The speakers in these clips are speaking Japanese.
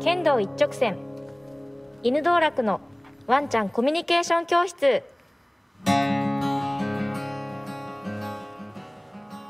犬道一直線。犬道楽のワンちゃんコミュニケーション教室。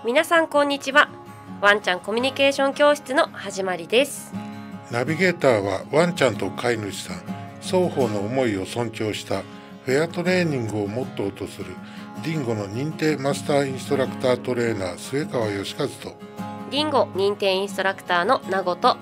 皆さんこんにちは。ワンちゃんコミュニケーション教室の始まりです。ナビゲーターはワンちゃんと飼い主さん。双方の思いを尊重した。フェアトレーニングをモットーとする。ディンゴの認定マスターインストラクタートレーナー末川義和と。リンゴ認定インストラクターの名護と。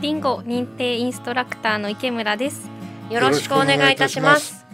リンゴ認定インストラクターの池村です。よろしくお願いいたします。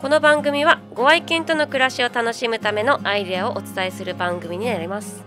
この番組はご愛犬との暮らしを楽しむためのアイデアをお伝えする番組になります。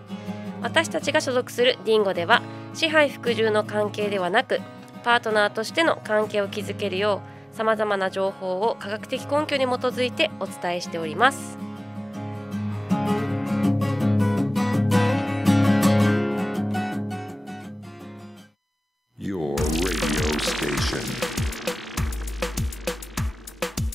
私たちが所属するディンゴでは支配服従の関係ではなくパートナーとしての関係を築けるようさまざまな情報を科学的根拠に基づいてお伝えしております。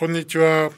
こんにちは。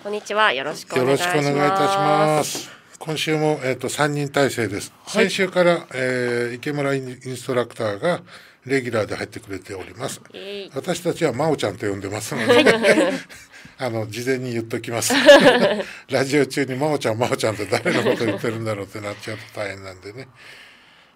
こんにちは。よろしくおよ願いいいたします。今週も、えー、と3人体制です、先週から、えー池村インストラクターがレギュラーで入ってくれております。えい私たちは真央ちゃんと呼んでますので あの事前に言っときます。ラジオ中に真央ちゃん真央ちゃんって誰のこと言ってるんだろうってなっちゃうと大変なんでね。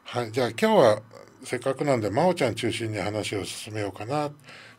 はい。じゃあ今日はせっかくなんで真央ちゃん中心に話を進めようかな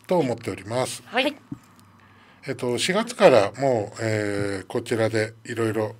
と思っております。はいえっと4月からもう、えーこちらでいろいろ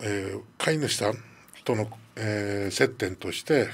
えー飼い主さんとの、えー接点として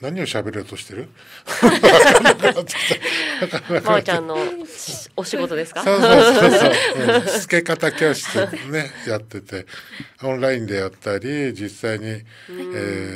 何を喋ろうとしてる？まおちゃんのしお仕事ですか？そうそうそうそう、うん、つけ方教室ねやってて。オンラインでやったり実際に、え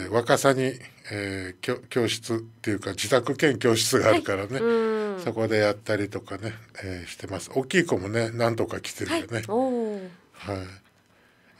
ー若さに、えー教教室っていうか自宅兼教室があるからね、うん。そこでやったりとかね、えーしてます。大きい子もね何とか来てるよね、おおはい。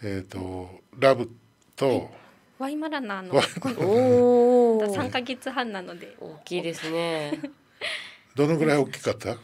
えっ、とラブと、ワイマラナーの 三ヶ月半なので、大きいですね。どのぐらい大きかった？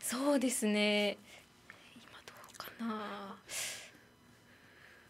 そうですね。今どうかな。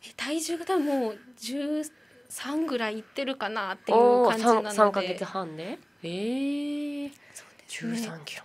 え体重が多分もう十三ぐらいいってるかなっていう感じなので。三三ヶ月半で？ええそうです十ね三キロ。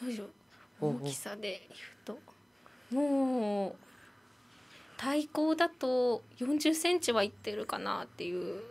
どうでしょう大きさで言うと。もう体高だと40センチはいってるかなっていう。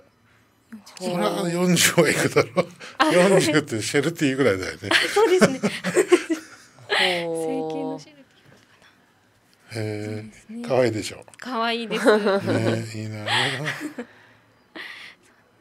それは40はいくだろ40ってシェルティぐらいだよね。そうですね。成形のシェルテへですね。え可愛いでしょ？ィ可愛いです。ねいいな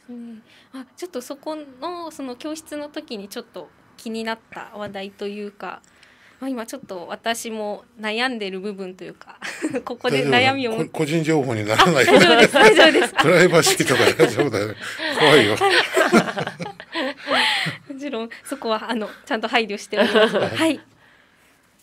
うん。あちょっとそこのその教室の時にちょっと気になった話題というか、まあ、今ちょっと私も悩んでる部分というか ここで悩みをこ個人情報にならない。大丈夫です大丈夫です。プライバシーとか大丈夫だよ。ね怖いよ。もちろんそこはあのちゃんと配慮しております。はい。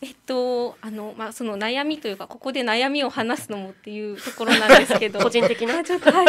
えっとあのまあその悩みというかここで悩みを話すのもっていうところなんですけど、個人的な？あちょっとはい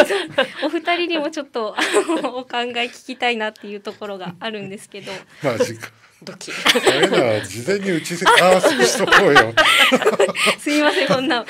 お二人にもちょっとあのお考え聞きたいなっていうところがあるんですけど、マジか。ドキ。あれだわ事前に打ち合わせしとこうよ。すいませんこんな。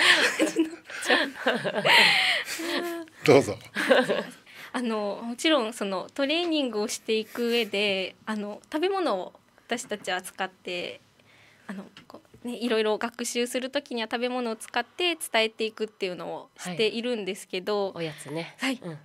どうぞ。あのもちろんそのトレーニングをしていく上であの食べ物を私たちは使ってあのこう、ね、いろいろ学習する時には食べ物を使って伝えていくっていうのをしているんですけど、おやつね。はい。うん。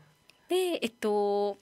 でえっと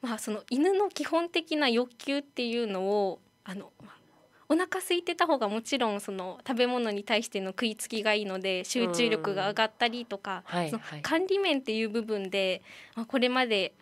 まあその犬の基本的な欲求っていうのをあのまあお腹空いてた方がもちろんその食べ物に対しての食いつきがいいので集中力が上がったりとか、そのはいはい。管理面っていう部分で、まあ、これまで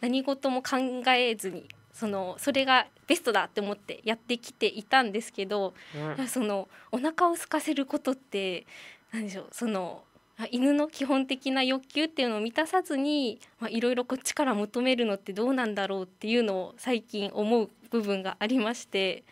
何事も考えずにそのそれがベストだって思ってやってきていたんですけど、うんそのお腹を空かせることって何でしょうそのあ犬の基本的な欲求っていうのを満たさずにまあいろいろこっちから求めるのってどうなんだろうっていうのを最近思う部分がありまして。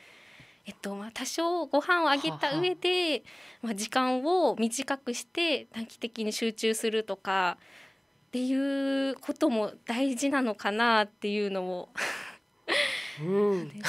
えっとまあ、多少ご飯をあげた上で、まあ、時間を短くして短期的に集中するとかっていうことも大事なのかなっていうのをうん。結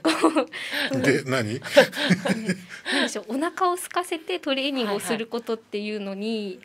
構で何？なんでしょう。お腹を空かせてトレーニングをすることっていうのに、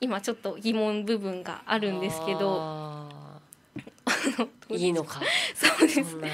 今ちょっと疑問部分があるんですけど。いいのか。そうです そん。ない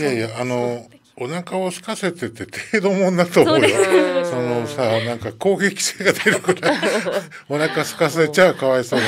やいやあのお腹を空かせてて程度もんだと思うよ。うんそのさなんか攻撃性が出るくらい。お腹空かせちゃかわいそうだ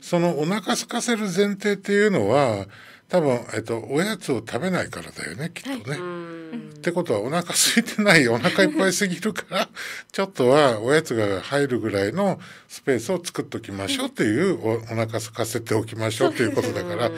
そのお腹空かせる前提っていうのは多分、えっと、おやつを食べないからだよねきっとね。うん。ってことはお腹空いてないお腹いっぱいすぎるから ちょっとはおやつが入るぐらいのスペースを作っときましょうっていうおお腹空かせておきましょうっていうことだから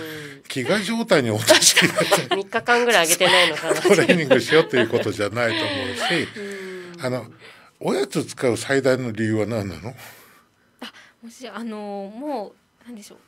飢餓状態に陥って。3日間ぐらいあげてないのかな。トレーニングしようっていうことじゃないと思うしあのおやつ使う最大の理由は何なの？もしあのもうなんでしょう。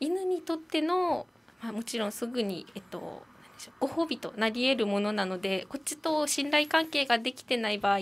犬にとっての、まあ、もちろんすぐにえっとなんでしょうご褒美となり得るものなのでこっちと信頼関係ができてない場合っ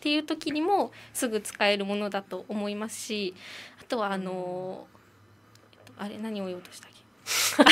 ていう時にもすぐ使えるものだと思いますしあとはあの、えっとあれ何を言おうとしたっけ？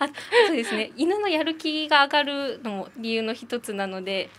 あそうですね。犬のやる気が上がるのも理由の一つなので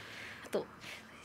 あとで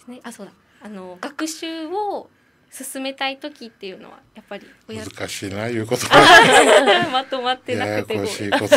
すね。あそうだ。あの学習を進めたい時っていうのはやっぱり親難しいないうことが まとまってなくてこうこしいこと。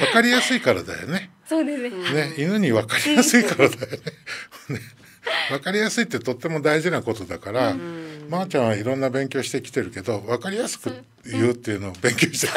わかりやすいからだよね。そうですね、ね、犬に分かりやすいからだよね。ね。分かりやすいってとっても大事なことだから、まー、ちゃんはいろんな勉強してきてるけど分かりやすく言うっていうのを勉強してる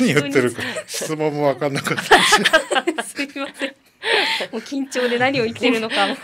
何言ってるか。質問も分かんなかったし。すいません。もう緊張で何を言ってるのかも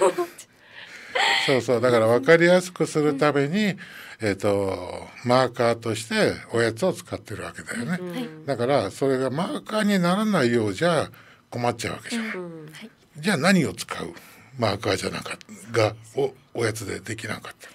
そうそうだから分かりやすくするために、えっとマーカーとしておやつを使ってるわけだよね。だからそれがマーカーにならないようじゃ困っちゃうわけじゃん。はい。じゃあ何を使う？マーカーじゃなかった。がおおやつでできなかった。ね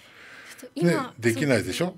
今、できないでしょ？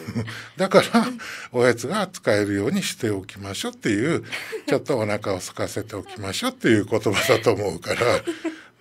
だからおやつが使えるようにしておきましょうっていうちょっとお腹を空かせておきましょうっていう言葉だと思うから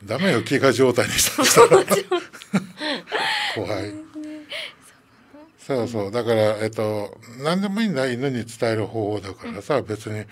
ダメよ飢餓状態にしたら。怖い。そうそう。だからえっと何でもいいんだ犬に伝える方法だからさ別に。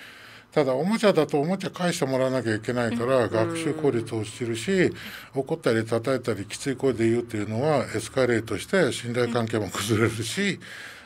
ただおもちゃだとおもちゃ返してもらわなきゃいけないから学習効率落ちてるし怒ったり叩いたりきつい声で言うっていうのはエスカレートして信頼関係も崩れるし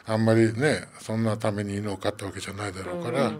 あんまりねそんなために犬を飼ったわけじゃないだろうから。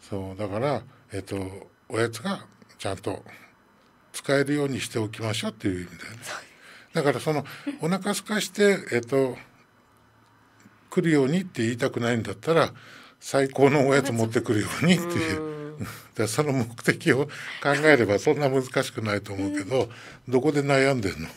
そうだからえっとおやつがちゃんと使えるようにしておきましょうっていう意味だよね。だからそのお腹空かしてえっと来るようにって言いたくないんだったら最高のおやつ持ってくるようにっていう。だその目的を考えればそんな難しくないと思うけどどこで悩んでんの？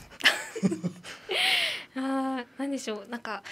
あーなんでしょうなんか、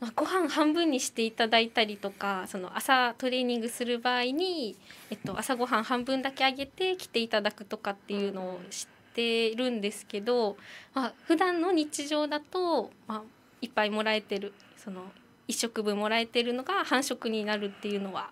まあ、ご飯半分にしていただいたりとかその朝トレーニングする場合に、えっと、朝ごはん半分だけあげて来ていただくとかっていうのをしてるんですけど、まあ普段の日常だと、まあ、いっぱいもらえてるその1食分もらえてるのが半食になるっていうのは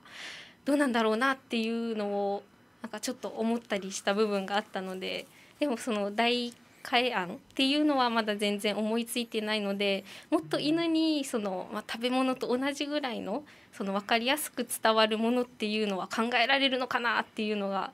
どうなんだろうなっていうのをなんかちょっと思ったりした部分があったのででもその第1会案っていうのはまだ全然思いついてないのでもっと犬にその、まあ、食べ物と同じぐらいのその分かりやすく伝わるものっていうのは考えられるのかなっていうのが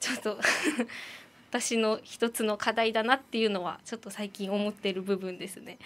ちょっと 私の一つの課題だなっていうのはちょっと最近思ってる部分ですね。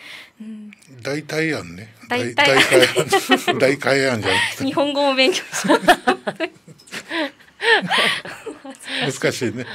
うん、大体案ね。大体案。大体案 じゃなくて。日本語も勉強した。難しいね。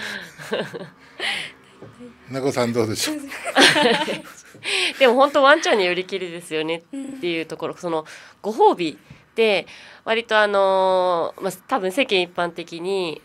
名子さんどうでしょう？でも本当ワンちゃんによりきりですよねっていうところ、そのご褒美って割とあのーまあ多分世間一般的に、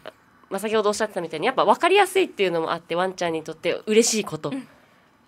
まあ、先ほどおっしゃってたみたいにやっぱ分かりやすいっていうのもあってワンちゃんにとって嬉しいこと、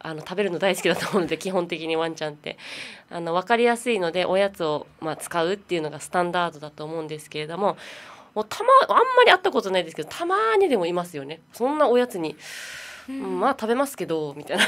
ああの食べるの大好きだと思うので 基本的にワンちゃんって。あの分かりやすいのでおやつを、まあ、使うっていうのがスタンダードだと思うんですけれどももうたまあんまり会ったことないですけどたまにでもいますよね。そんなおやつに、うんまあ食べますけどみたいな。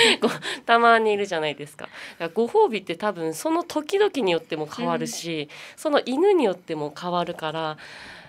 たまにいるじゃないですか。ご褒美って多分その時々によっても変わるし、その犬によっても変わるから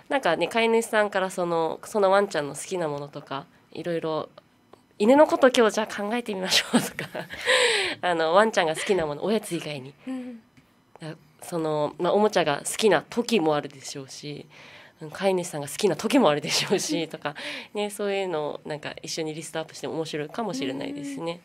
なんかね飼い主さんからそのそのワンちゃんの好きなものとかいろいろ犬のこと今日じゃあ考えてみましょうとか あのワンちゃんが好きなものおやつ以外に。うん。だその、まあ、おもちゃが好きな時もあるでしょうしうん飼い主さんが好きな時もあるでしょうし とか、ね、そういうのをなんか一緒にリストアップしても面白いかもしれないですね。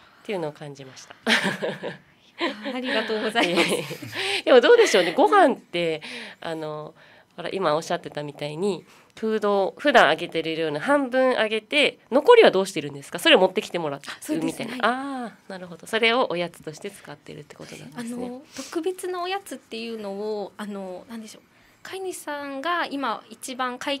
っていうのを感じました。ありがとうございます。でもどうでしょうねご飯ってあのほら今おっしゃってたみたいにフードを普段あげてる量の半分あげて残りはどうしてるんですか？それを持ってきてもらうみたいなはいああーなるほどそれをおやつとして使ってるってことなんあですね。の特別なおやつっていうのをあのなんでしょう飼い主さんが今一番解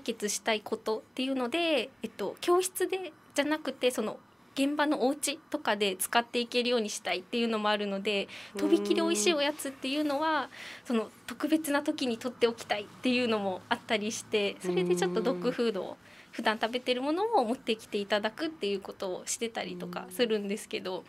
決したいことっていうので、えっと、教室でじゃなくてその現場のお家とかで使っていけるようにしたいっていうのもあるのでとびきり美味しいおやつっていうのはその特別な時にとっておきたいっていうのもあったりしてそれでちょっとドッグフードを普段食べてるものを持ってきていただくっていうことをしてたりとかするんですけど。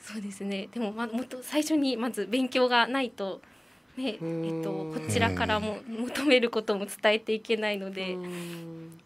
そうですねでもまもっと最初にまず勉強がないと、ねえっうんと、こちらからも求めることも伝えていけないのでうん。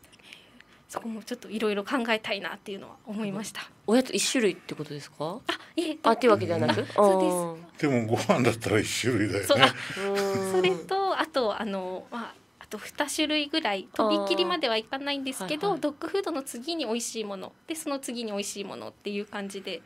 そこもちょっといろいろ考えたいなっていうのは思いました。おやつ一種類ってことですか？あいえあっていうわけではなく、そうでもご飯だったら一種類だよね。ですそれとあとあのまああと2種類ぐらいとびっきりまではいかないんですけど、はいはい。ドッグフードの次に美味しいもの。でその次に美味しいものっていう感じで。で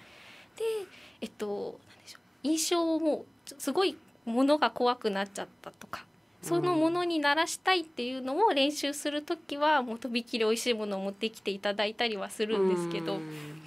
えっとなんでしょう。印象もすごいものが怖くなっちゃったとかそのものにならしたいっていうのを練習する時はもうとびっきり美味しいものを持ってきていただいたりはするんですけどうん。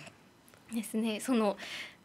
ですね。その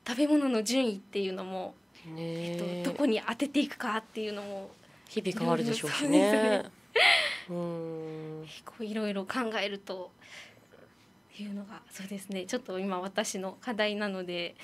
食べ物の順位っていうのも、え。っねと、どこに当てていくかっていうのも日々変わるでしょうしね。ね。うん。こういろいろ考えるというのがそうですね。ちょっと今私の課題なので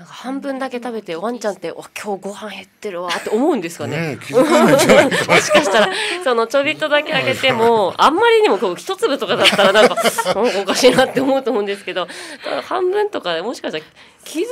なんか半分だけ食べてワンちゃんって「わ今日ご飯減ってるわ」って思うんですかね。ね。もしかしたらそのちょびっとだけあげてもあんまりにもこう一粒とかだったらなんかなんかおかしいなって思うと思うんですけど半分とかでもしかしたら気づ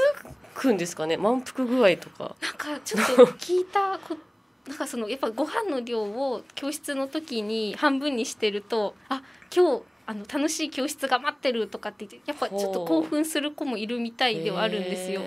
くんですかね満腹具合とか。なんかちょっと聞いたこなんかそのやっぱご飯の量を教室の時に半分にしてるとあ今日あの楽しい教室が待ってるとかって言ってやっぱちょっと興奮する子もいるみたいではあるんですよ。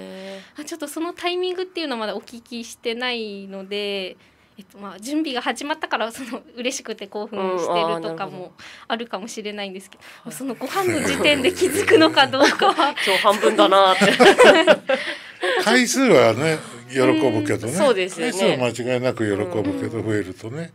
ちょっとそのタイミングっていうのはまだお聞きしてないので、えっと、まあ準備が始まったからその嬉しくて興奮してるとかもあるかもしれないんですけど、そのご飯の時点で気づくのかどうかはー今日半分だなーって。回数はね喜ぶけどね。そうですよね回数は間違いなく喜ぶけど増えるとね。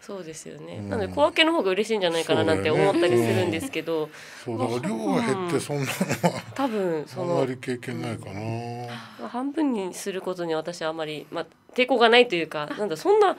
そうですよね。うん。なので小分けの方が嬉しいんじゃないかななんて思ったりするんですけど、そうだから量が減ってそんなのは。多分そのあんまり経験ないかな。半分にすることに私はあまり、まあ、抵抗がないというかなんだそんな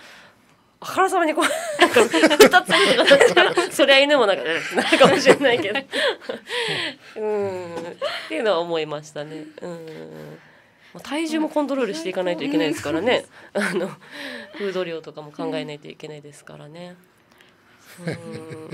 あからさまにこうなんか2つとかだったらそりゃ犬もなんかうんなるかもしれないけど。うん。っていうのは思いましたね。うん。まあ体重もコントロールしていかないといけないですからねあのフード量とかも考えないといけないですからね。うん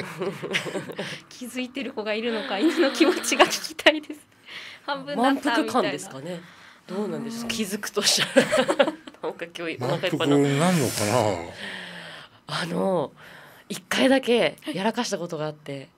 気づいてる子がいるのか犬の気持ちが聞きたいです。半分だ満腹感。ですかね。どうなんですか？気づくとしたらなんか今日お満腹いっぱ腹いなになるのかな？あの一回だけやらかしたことがあって、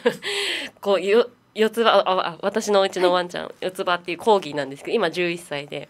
こうよ四つ葉ああ私のうちのワンちゃん、四つ葉っていうコーギーなんですけど今11歳で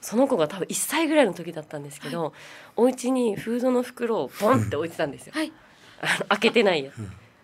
その子が多分1歳ぐらいの時だったんですけど、お家にフードの袋をボンって置いてたんですよ。はい。開けてないやつ。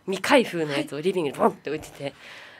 未開封のやつをリビングにボンって置いてて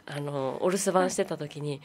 あのお留守番してた時に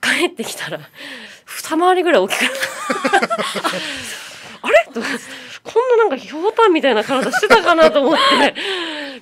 帰ってきたら二回りぐらい大きくなった。あれ？とこんななんかひょうたんみたいな体してたかなと思って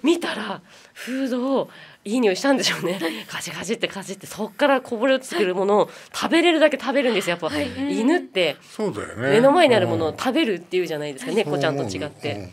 見たらフードをいい匂いしたんでしょうね。カチカチってカチってそっからこぼれ落ちてくるものを食べれるだけ食べるんですよ。やっぱ、犬ってそうだよね。目の前にあるものをうん。食べるっていうじゃないですか猫ちゃんと違って。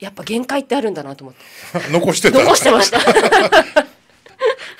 やっぱ限界ってあるんだなと思って。う ん残してた。残してました。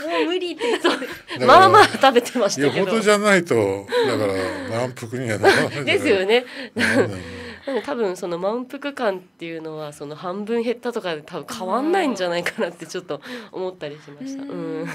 もう無理ってまあまあ食べてましたけど。よほどじゃないとだから満腹にはならない ですよねで多分その満腹感っていうのはその半分減ったとかで多分変わんないんじゃないかなってちょっと思ったりしました。ううんんっ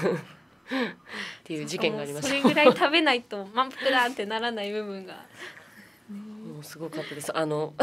ていう事件がありました。それぐらい食べないと満腹だってならない部分が もうすごかったです。あの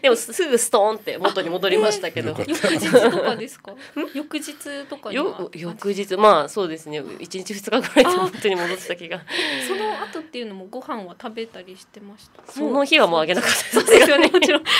でもすぐストーンって元に戻りましたけど。よかっ。翌日とかですか？翌日とかよ翌日まあそうですね。一日二日ぐらいで本当に戻ってた気が。その後っていうのもご飯は食べたりしてました？その日はもうあげなかったそうですよね。もちろん。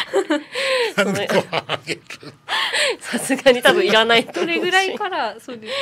さすがに多分いらないどれぐらいからそうですね。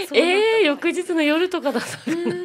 なんかそうなったえー、翌日の夜とかだった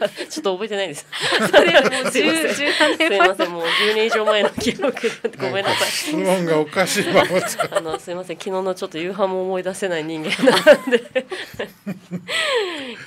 ちょっと覚えてないです。それはもう すいません。10 18すい年前ません。もう10年以上前の記憶でごめんなさい。質問がおかしいままちゃんあのすいません。昨日のちょっと夕飯も思い出せない人間なんで。っ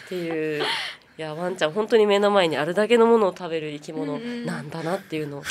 ていう。いやワンちゃん本当に目の前にあるだけのものを食べる生き物なんだなっていうのを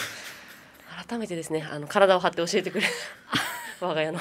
改めてですねあの体を張って教えてくれる。我が家の。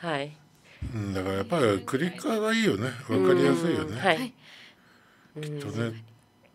はい。うんだからやっぱりクリッカーがいいよね。わかりやすいよね、うんはい、はいうんとね、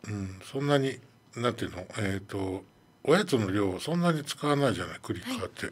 うん、そんなになんていうの？えっ、とおやつの量をそんなに使わないじゃないクリッカーって、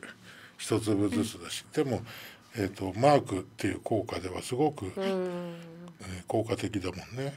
一粒ずつだし、でも、えー、とマークっていう効果ではすごく、うん。えー効果的だもんね、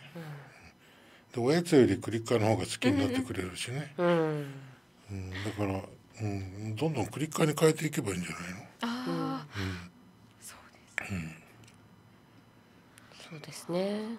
でおやつよりクリッカーの方が好きになってくれるしね、うん。うん。だから、うん、どんどんクリッカーに変えていけばいいんじゃないの？あそうですね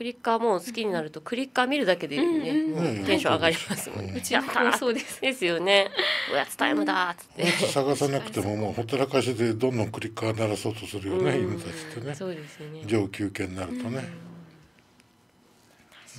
クリッカーも好きになるとクリッカー見るだけでね、うんテンション上がりますもんね、うちの子もそうですですよね。おやつタイムだーっつって、探さなくてももうほったらかしでどんどんクリッカー鳴らそうとするよね、うん。犬たちってね。そうですよね。上級犬になるとね、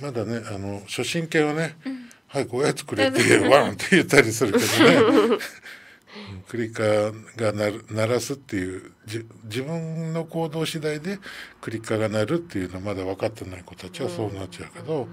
まだねあの初心犬はね「早くおやつくれ」ってワンって言ったりするけどね。う んクリッカーが鳴る鳴らすっていうじ自分の行動次第でクリッカーが鳴るっていうのはまだ分かってない子たちはそうなっちゃうけど、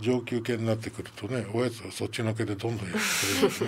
上級犬になってくるとねおやつをそっちのけでどんどんやってくれるでしょ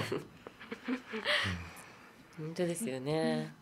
本当ですよね、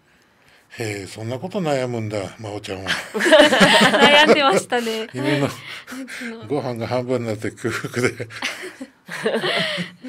へえそんなこと悩むんだ真央ちゃんは。悩んでましたね。犬の ご飯が半分になって空腹で。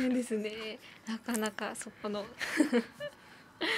ですねなかなかそこの。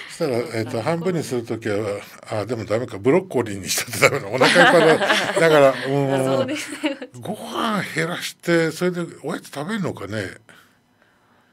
そしたら、えっと半分にする時はあでもダメかブロッコリーにしたってダメなお腹いっぱいだ。だからそううんね。ご飯減らしてそれでおやつ食べるのかね。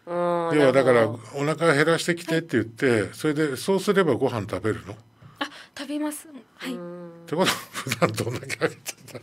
うん要はだからお腹減らしてきてって言ってそれでそうすればご飯食べるの？っあ食べます。はい。どうん。てことは普段どんだけあげてた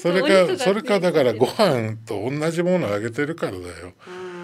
それかそれかだからご飯と同じものあげてるからだよ。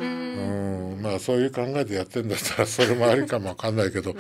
ううん。んまあそういう考えでやってんだったらそれもありかもわかんないけど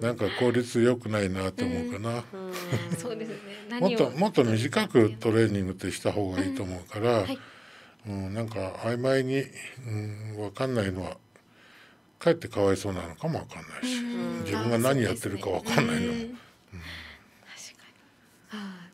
なんか効率良くないなって思うかな。そうですね。もっともっと短くトレーニングってした方がいいと思うから、はい。うんなんか曖昧に、うん、分かんないのはかえってかわいそうなのかも分かんないし、うん。自分が何やってるか分かんないのも、うん確かにあ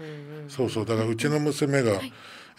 うんそうそうだからうちの娘が、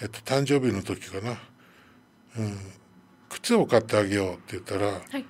えっと、誕生日の時かな、うん、靴を買ってあげようって言ったら、はい。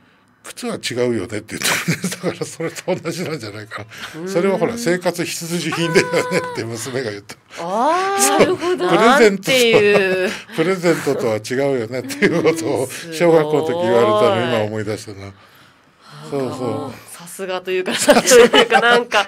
靴は違うよねって言ったんです。だからそれと同じなんじゃないかな。それはほら生活必需品だよねって娘が言った。ああなるほど。プレゼントとプレゼントとは違うよねっていうことを小学校の時言われたの今思い出したな。そうそさすがというかさというかなんか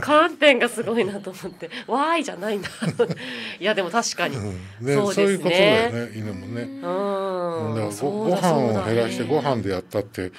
観点がすごいなと思って「わーい」じゃないんだ。いやでも確かに、う、ううん。ね、そうですね。そういうことだよね犬もね、ん、だからごご飯を減らしてねご飯でやったって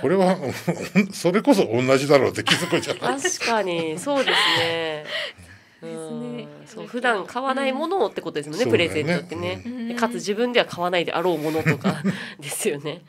これは それこそ同じだろうって気づくじゃない？確かに。そうですね。ね。うん。そう普段買わないものをってことですもんね、そうだよね。プレゼントってね、うん。でかつ自分では買わないであろうものとかですよね。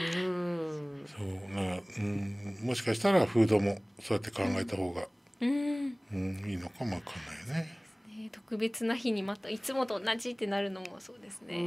うん。そうなうん。もしかしたらフードもそうやって考えた方が、うん。うん、いいのかもわかんないね。ね。特別な日にまたいつもと同じってなるのもそうですね。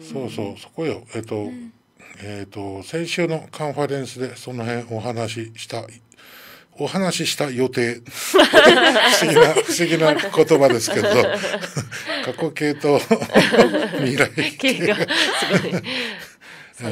そうそうそこよ。えっと、えっと先週のカンファレンスでその辺お話ししたお話しした予定。不思議な 不思議な言葉ですけど。過去形と未来経がすごいま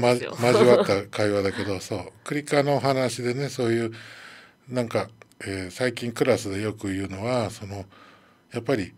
ま端ですよ。交わった会話だけど そう。クリッカーのお話でねそういうなんかえー最近クラスでよく言うのはそのやっぱり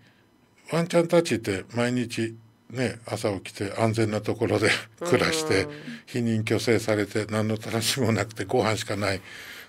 ワンちゃんたちって毎日ね朝起きて安全なところで 暮らして避妊去勢されて何の楽しみもなくてご飯しかない。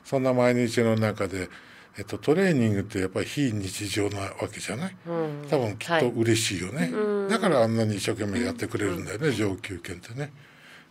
そんな毎日の中で、えっと、トレーニングってやっぱり非日常なわけじゃない？うん。多分きっと嬉しいよね、だからあんなに一生懸命やってくれるんだよね、上級犬ってね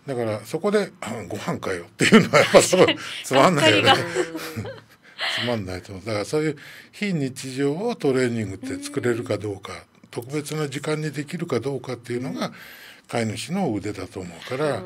だからそこであ「ご飯かよ」っていうのはやっぱその つまんないよね。つまんないと思う。だからそういう非日常をトレーニングって作れるかどうか、特別な時間にできるかどうかっていうのが飼い主の腕だと思うから、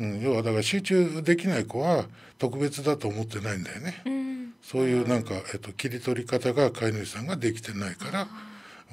うん。要はだから集中できない子は特別だと思ってないんだよね。そういうなんか、えっと、切り取り方が飼い主さんができてないから、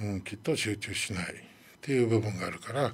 うん、きっと集中しないっていう部分があるから、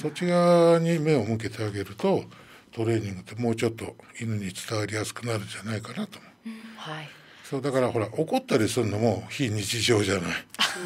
そっち側に目を向けてあげるとトレーニングってもうちょっと犬に伝わりやすくなるんじゃないかなと思う。はい。そうだからほら怒ったりするのも非日常じゃない。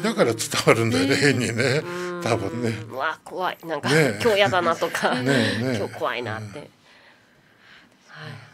だから伝わるんだよね変にね。多分ね。うわ怖い。なんか、ねえ。今日やだなとか、ねえねえ。今日怖いなって、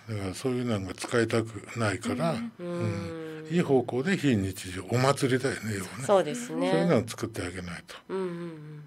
だからそういうのが使いたくないから、うんいい方向で非日常お祭りだよね要はね。そうですそういうねのを作ってあげないと。うんうんうん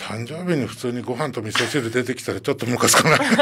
誕生日に普通にご飯と味噌汁出てきたらちょっとムカつかない。確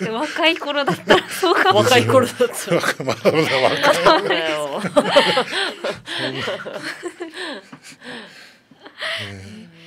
かに若い頃だったらそうかも。若い頃だったら。まだまだ若い。よ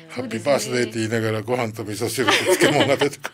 ハッピーバースデーって言いながらご飯と味噌汁と漬物が出てくる。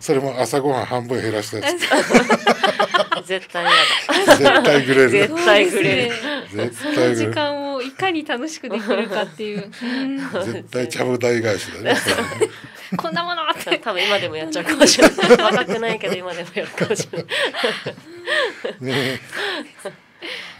それも朝ごはん半分減らしたやつ絶対嫌絶対グレる絶対グレるそうですね絶対グ時レる間をいかに楽しくできるかっていう、う ん絶対ちゃぶ台返しだね。こんなものって。だ多分今でもやっちゃうかもしれない。若くないけど今でもやるかもしれない。ね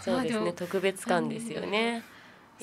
そうですね。特別感ですよね。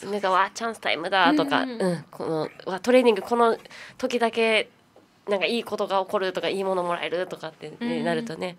犬がわチャンスタイムだとか、ううんん。このわトレーニングこの時だけなんかいいことが起こるとかいいものもらえるとかって、ねうん。なるとね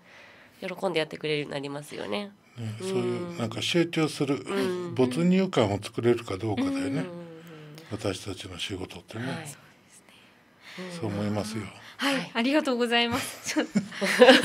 喜んでやってくれるようになりますよね。ねそういうなんか集中するん。没入感を作れるかどうかだよね。うん。私たちの仕事ってね、はい。そう思いますよ。はい、ありがとうございます。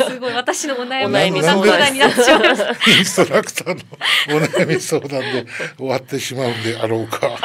すごい私のお悩み相談になってしまいました。インストラクターのお悩み相談で終わってしまうんであろうか。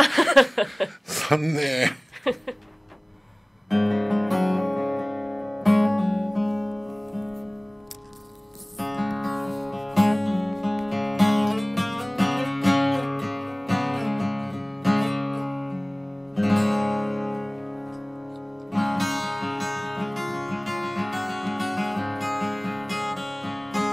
残念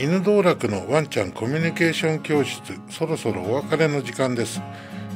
犬道楽のワンちゃんコミュニケーション教室そろそろお別れの時間です。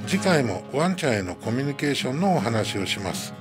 次回もワンちゃんへのコミュニケーションのお話をします。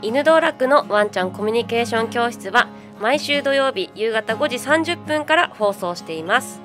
犬道楽のワンちゃんコミュニケーション教室は毎週土曜日夕方5時30分から放送しています。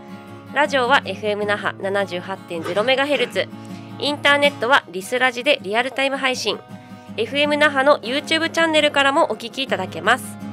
ラジオは FM 那覇 78.0MHz インターネットはリスラジでリアルタイム配信。FM 那覇の YouTube チャンネルからもお聞きいただけます。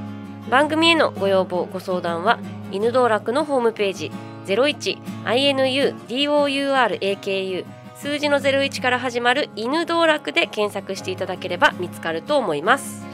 番組へのご要望ご相談は犬道楽のホームページ 01INUDOURAKU 数字の01から始まる犬道楽で検索していただければ見つかると思います。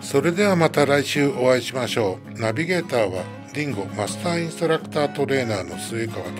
それではまた来週お会いしましょう。ナビゲーターはリンゴマスターインストラクタートレーナーの末川と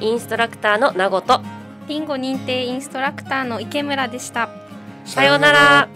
インストラクターの名護とリンゴ認定インストラクターの池村でした。さようなら